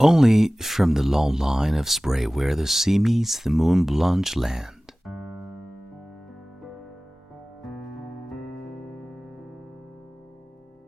Only from the long line of spray where the sea meets the moon-blanch land.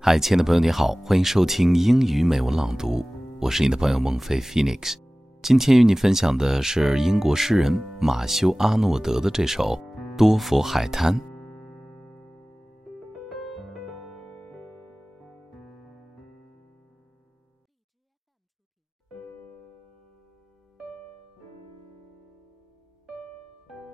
嗨，亲爱的朋友，你好，欢迎收听英语美文朗读，我是你的朋友孟非 Phoenix。今天与你分享的是英国诗人马修·阿诺德的这首《多佛海滩》。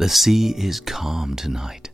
The sea is calm tonight.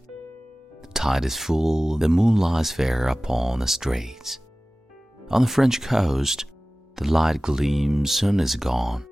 The tide is full, the moon lies fair upon the straits. On the French coast, the light gleam soon is gone.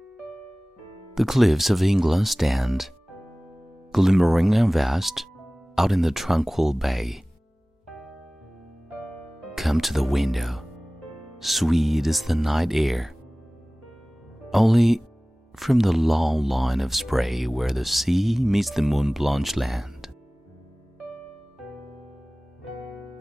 The cliffs of England stand, glimmering and vast, out in the tranquil bay. Come to the window, sweet is the night air. Only from the long line of spray where the sea meets the moon blanched land.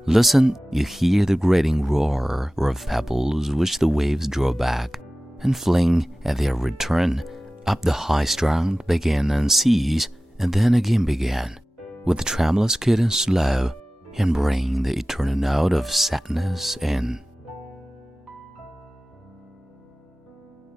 Listen, you hear the grating roar of pebbles which the waves draw back and fling at their return up the high strand, begin and cease, and then again begin, with the tremulous cadence slow, and bring the eternal note of sadness in.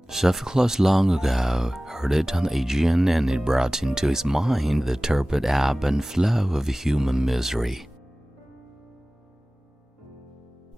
Sophocles long ago heard it on the Aegean, and it brought into his mind the turbid ebb and flow of human misery.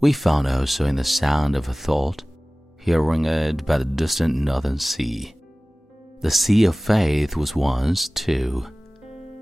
We found also in the sound of a thought, hearing it by the distant northern sea. The sea of faith was once, too,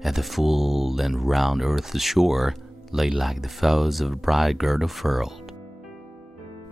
at the full and round earth's shore lay like the folds of a bright girdle furled.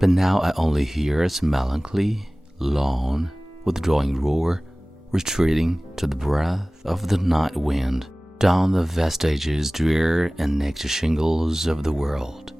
But now I only hear its melancholy long, withdrawing roar, retreating to the breath of the night wind down the vestiges drear and naked shingles of the world.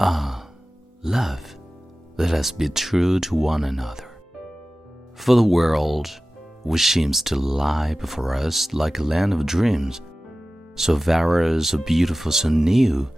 Ah, love, let us be true to one another. For the world, which seems to lie before us like a land of dreams, so various, so beautiful, so new,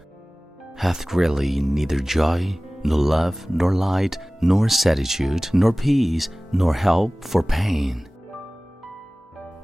hath really neither joy nor love, nor light, nor certitude, nor peace, nor help for pain.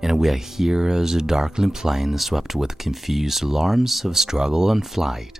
And we are here as a darkling plain swept with confused alarms of struggle and flight,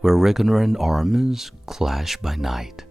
where recurrent arms clash by night.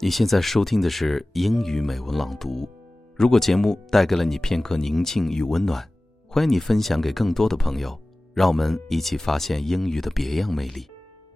你现在收听的是英语美文朗读。如果节目带给了你片刻宁静与温暖，欢迎你分享给更多的朋友，让我们一起发现英语的别样魅力。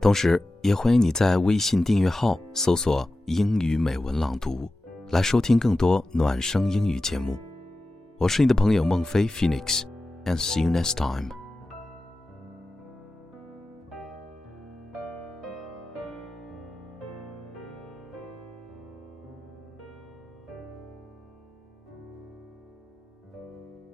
同时，也欢迎你在微信订阅号搜索“英语美文朗读”，来收听更多暖声英语节目。我是你的朋友孟非 Phoenix，and see you next time。